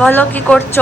বলো কি করছ?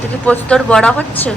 দেখি পোস্তর বড়া হচ্ছে?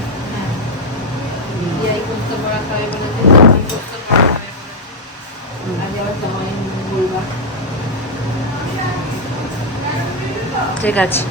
ঠিক আছে।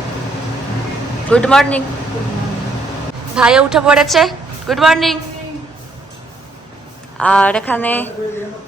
গুড মর্নিং ভাইয়া উঠে পড়েছে। গুড মর্নিং আর এখানে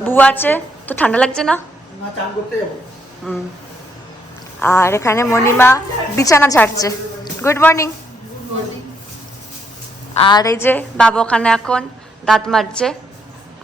বু আছে তো ঠান্ডা লাগছে না? হুম। আর এখানে মণিমা বিছানা ঝাড়ছে। গুড মর্নিং আর এই যে বাবা ওখানে এখন দাঁত মাজছে,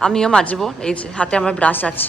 আমিও মাজবো, এই যে হাতে আমার ব্রাশ আছে।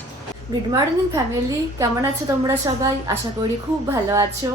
গুড মর্নিং ফ্যামিলি কেমন আছো তোমরা সবাই? আশা করি খুব ভালো আছো,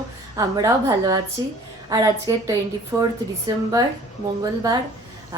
আমরাও ভালো আছি। আর আজকে টোয়েন্টি ফোর্থ ডিসেম্বর মঙ্গলবার।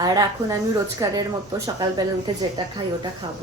আর এখন আমি রোজকারের মতো সকালবেলা উঠে যেটা খাই ওটা খাব।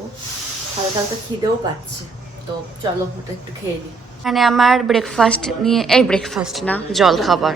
হালকা হালকা খিদেও পাচ্ছে। তো চলো ওটা একটু খেয়ে নিই। এখানে আমার ব্রেকফাস্ট নিয়ে এই ব্রেকফাস্ট না জল খাবার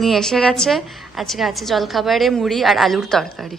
নিয়ে এসে গেছে। আজকে আছে জল খাবারে মুড়ি আর আলুর তরকারি।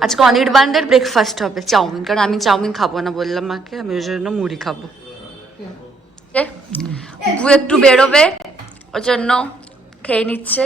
আজকে অনির্বাণদের ব্রেকফাস্ট হবে চাউমিন কারণ আমি চাউমিন খাব না বললাম মাকে আমি ওই জন্য মুড়ি খাব। এ, বু একটু বেরোবে ওই জন্য খেয়ে নিচ্ছে।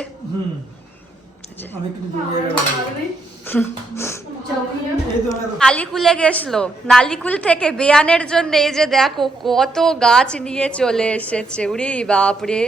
নালিকুলে গেছিল। নালিকুল থেকে বেয়ানের জন্য এই যে দেখো কত গাছ নিয়ে চলে এসেছে। উড়ি বাপরে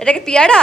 এটা কি পেয়ারা?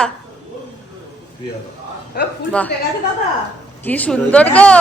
কি সুন্দর গো।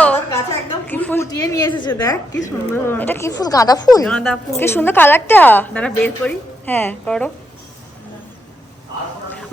কি ফুল? ফুটিয়ে নিয়ে এসেছে দেখ কি সুন্দর এটা কি ফুল? গাঁদা ফুল? গাঁদা ফুল। কি সুন্দর কালারটা। দাঁড়া বের করি। হ্যাঁ করো।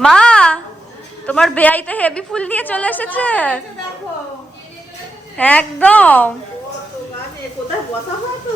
মা তোমার বেয়াইতে হেভি ফুল নিয়ে চলে এসেছে। একদম। কোথায় বসা হয় তো?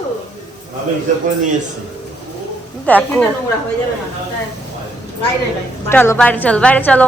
আমি হিসাব করে নিয়ে এসেছি। দেখো। হয়ে যাবে না। বাইরে বাইরে। চলো বাইরে চলো বাইরে চলো।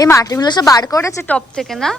এই মাটিগুলো সব বার করেছে টপ থেকে না?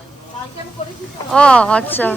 ও আচ্ছা।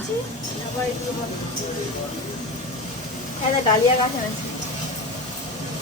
হ্যাঁ ডালিয়া গাছ এনেছে তারপর বললাম ডালিয়া আনব।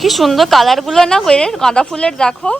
কি সুন্দর কালারগুলো না হয়ে গাঁদা ফুলের, দেখো।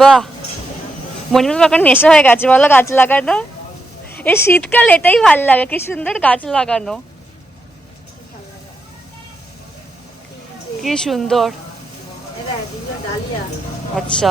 বাহ মনিমা কাকার নেশা হয়ে গেছে, বলো গাছ লাগানো? এই শীতকাল এটাই ভালো লাগে, কি সুন্দর গাছ লাগানো। কি সুন্দর। আচ্ছা।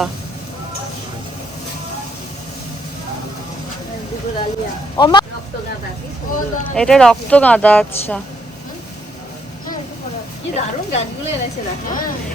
এটা রক্ত গাঁদা আচ্ছা।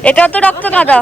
এটাও তো রক্ত গাঁদা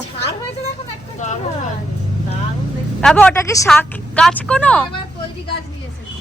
বাবা ওটা কি শাক গাছ কোনো?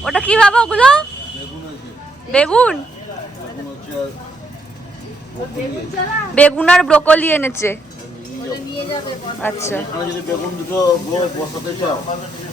ওটা কি বাবা ওগুলো? বেগুন? বেগুন আর ব্রোকলি এনেছে। আচ্ছা। এখানে যদি বেগুন দুটো ব- বসাতে চাও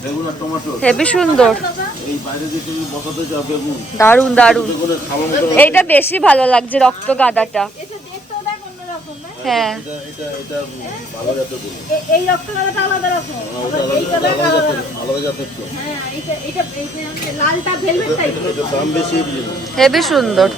বেগুন আর টমেটো হেবি সুন্দর। দারুণ দারুণ এইটা বেশি ভালো লাগছে রক্ত গাঁদাটা। হ্যাঁ। হ্যাঁ হেবি সুন্দর।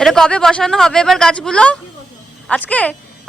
এটা কবে বসানো হবে এবার গাছগুলো? আজকে?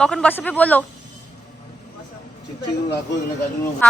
কখন বসাবে বলো?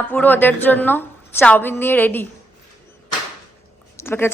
আপুরো ওদের জন্য চাউমিন নিয়ে রেডি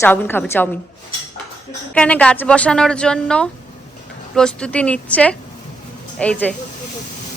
চাউমিন খাবে? চাউমিন। এখানে গাছ বসানোর জন্য প্রস্তুতি নিচ্ছে। এই যে,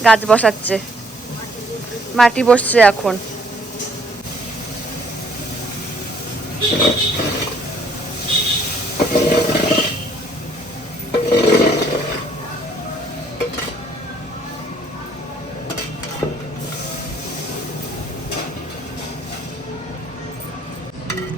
গাছ বসাচ্ছে। মাটি বসছে এখন।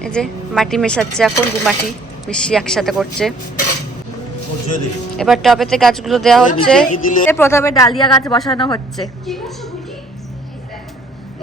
এই যে মাটি মেশাচ্ছে এখন দু মাটি মিশিয়ে একসাথে করছে। এবার টবেতে গাছগুলো দেওয়া হচ্ছে। প্রথমে ডালিয়া গাছ বসানো হচ্ছে।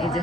এই যে।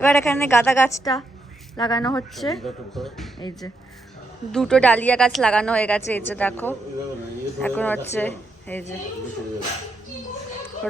এবার এখানে গাঁদা গাছটা লাগানো হচ্ছে। এই যে। দুটো ডালিয়া গাছ লাগানো হয়ে গেছে এই যে দেখো। এখন হচ্ছে এই যে।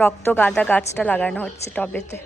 রক্ত গাঁদা গাছটা লাগানো হচ্ছে টবেতে।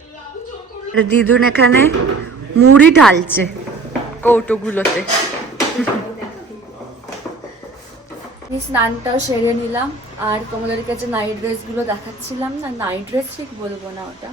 দিদুন এখানে মুড়ি ঢালছে। কৌটোগুলোতে। স্নানটাও সেরে নিলাম আর তোমাদের কাছে নাইট ড্রেসগুলো দেখাচ্ছিলাম না নাইট ড্রেস ঠিক বলব না ওটা।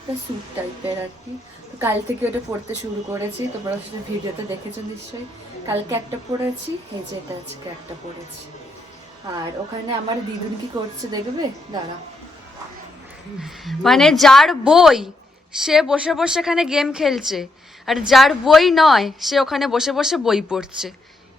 ওটা স্যুট টাইপের আর কি। তো কাল থেকে ওটা পড়তে শুরু করেছি তোমরা সেটা ভিডিওতে দেখেছ নিশ্চয়ই। কালকে একটা পড়েছি এই যে এটা আজকে একটা পড়েছি আর ওখানে আমার দিদুন কি করছে দেখবে? দাঁড়া মানে যার বই সে বসে বসে এখানে গেম খেলছে। আর যার বই নয়, সে ওখানে বসে বসে বই পড়ছে।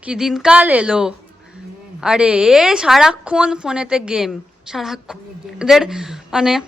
কি দিনকাল এলো। আরে, এ সারাক্ষণ ফোনেতে গেম, সারাক্ষণ। এদের মানে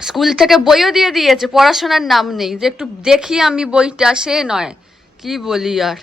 স্কুল থেকে বইও দিয়ে দিয়েছে, পড়াশোনার নাম নেই। যে একটু দেখি আমি বইটা, সে নয়। কি বলি আর।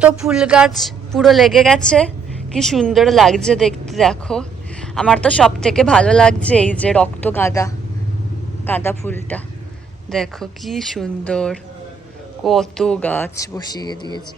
তো ফুল গাছ পুরো লেগে গেছে। কি সুন্দর লাগছে দেখতে, দেখো। আমার তো সব থেকে ভালো লাগছে এই যে রক্ত গাঁদা গাঁদা ফুলটা। দেখো কি সুন্দর, কত গাছ বসিয়ে দিয়েছে।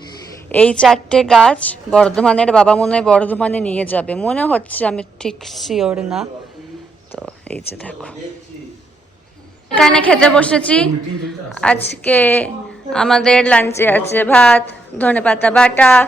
এই চারটে গাছ বর্ধমানের বাবা মনে হয় বর্ধমানে নিয়ে যাবে। মনে হচ্ছে আমি ঠিক শিওর না। তো এই যে দেখো। এখানে খেতে বসেছি। আজকে আমাদের লাঞ্চে আছে ভাত ধনেপাতা বাটা,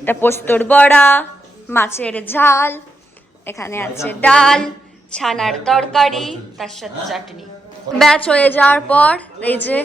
একটা পোস্তর বড়া, মাছের ঝাল, এখানে আছে ডাল, ছানার তরকারি, তার সাথে চাটনি। ব্যাচ হয়ে যাওয়ার পর এই যে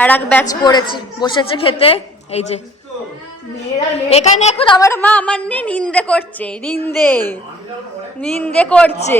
আর এক ব্যাচ পড়েছে বসেছে খেতে এই যে। এখানে এখন আমার মা আমার নিয়ে নিন্দে করছে নিন্দে নিন্দে করছে।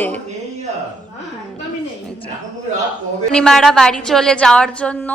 নিমারা বাড়ি চলে যাওয়ার জন্য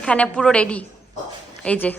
এখানে পুরো রেডি এই যে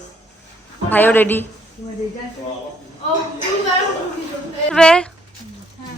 ভাইও রেডি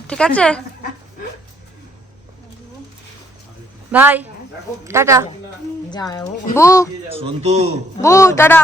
ঠিক আছে? ভাই টাটা। বু। সন্তু। বু টাটা।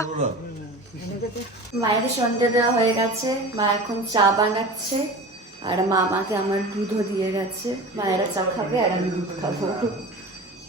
মায়ের সন্ধে দেওয়া হয়ে গেছে। মা এখন চা বানাচ্ছে। আর মা আমাকে আমার দুধও দিয়ে গেছে। মায়েরা চা খাবে আর আমি দুধ খাব।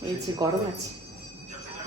এই যে গরম আছে।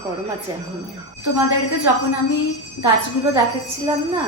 গরম আছে এখন। তোমাদেরকে যখন আমি গাছগুলো দেখাচ্ছিলাম না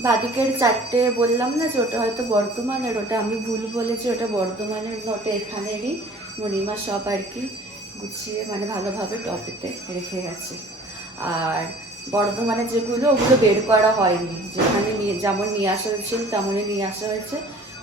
বাদুকের চারটে বললাম না যে ওটা হয়তো বর্ধমানের ওটা আমি ভুল বলেছি ওটা বর্ধমানের না, ওটা এখানেরই। মণিমা সব আর কি। গুছিয়ে মানে ভালোভাবে টপেতে রেখে গেছে। আর বর্ধমানে যেগুলো ওগুলো বের করা হয়নি। যেখানে নিয়ে যেমন নিয়ে আসা হয়েছিল তেমনই নিয়ে আসা হয়েছে।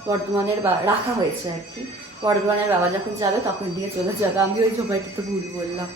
বর্ধমানের রাখা হয়েছে আর কি। বর্ধমানের বাবা যখন যাবে তখন দিয়ে চলে যাবে। আমি ওই সময়টাতে ভুল বললাম।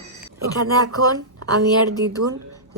এখানে এখন আমি আর দিদুন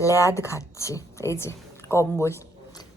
ল্যাদ খাচ্ছি। এই যে কম্বল।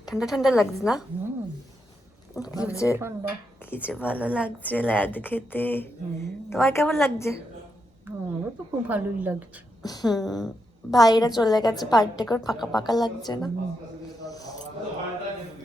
ঠান্ডা ঠান্ডা লাগছে না? কি যে ভালো লাগছে ল্যাদ খেতে। তোমার কেমন লাগছে? আমারও তো খুব ভালোই লাগছে। হুম ভাইরা চলে গেছে পার্টি করে ফাঁকা ফাঁকা লাগছে না?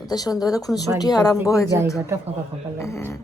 ওদের সন্ধ্যাবেলা খুনসুটি আরম্ভ হয়ে যেত। জায়গাটা ফাঁকা ফাঁকা লাগে হ্যাঁ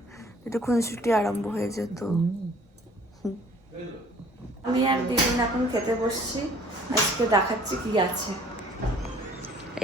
একটু খুনসুটি আরম্ভ হয়ে যেত। হুম। আমি আর দিদিন এখন খেতে বসছি আজকে দেখাচ্ছি কি আছে।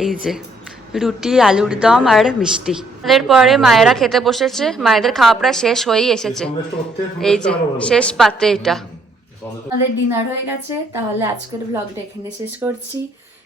এই যে রুটি আলুর দম আর মিষ্টি। তাদের পরে মায়েরা খেতে বসেছে মায়েদের খাওয়া প্রায় শেষ হয়েই এসেছে। এই যে শেষ পাতে এটা। আমাদের ডিনার হয়ে গেছে, তাহলে আজকের ব্লগটা এখানে শেষ করছি।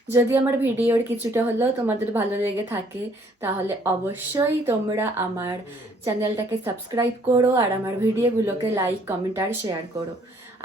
যদি আমার ভিডিওর কিছুটা হলেও তোমাদের ভালো লেগে থাকে, তাহলে অবশ্যই তোমরা আমার চ্যানেলটাকে সাবস্ক্রাইব করো আর আমার ভিডিওগুলোকে লাইক কমেন্ট আর শেয়ার করো।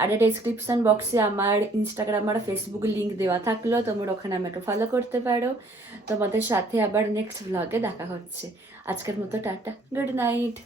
আর ডেসক্রিপশন বক্সে আমার ইনস্টাগ্রাম আর ফেসবুক লিঙ্ক দেওয়া থাকলেও তোমরা ওখানে আমাকে ফলো করতে পারো। তোমাদের সাথে আবার নেক্সট ব্লগে দেখা হচ্ছে। আজকের মতো টাটা গুড নাইট